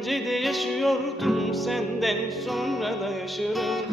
önce de yaşıyordum Senden sonra da yaşarım.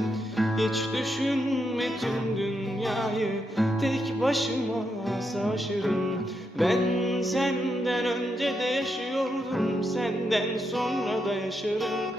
Hiç düşünme tüm dünyayı Tek başıma savaşırım. Ben senden önce de yaşıyordum Senden sonra da yaşarım.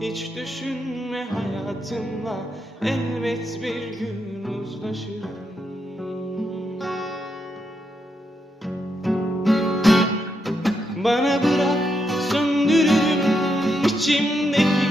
Hiç düşünme hayatımla Elbet bir gün uzlaşırım. Bana söndürürüm içimdeki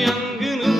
yangını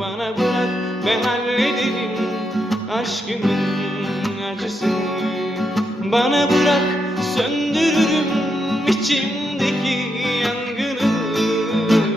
Bana bırak ben hallederim aşkımın acısını. Bana bırak söndürürüm içimdeki yangını.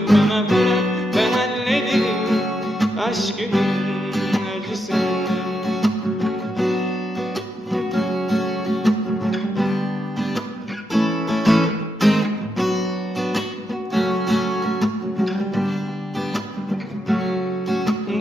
Bana bırak ben hallederim aşkımın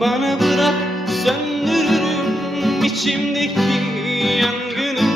Bana bırak söndürürüm içimdeki yangını.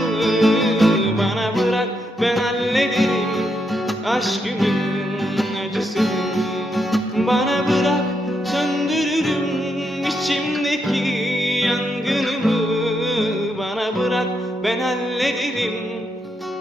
Bana bırak ben hallederim aşkımın acısını. Bana bırak söndürürüm içimdeki yangınımı Bana bırak ben hallederim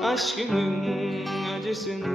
aşkımın acısını.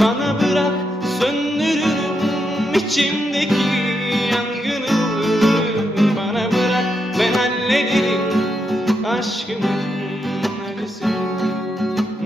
Bana bırak söndürürüm içimdeki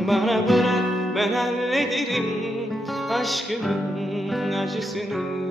Bana bırak ben hallederim aşkımın acısını.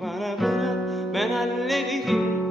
Bana bırak ben hallederim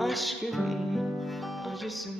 aşkımın acısını